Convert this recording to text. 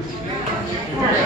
All right.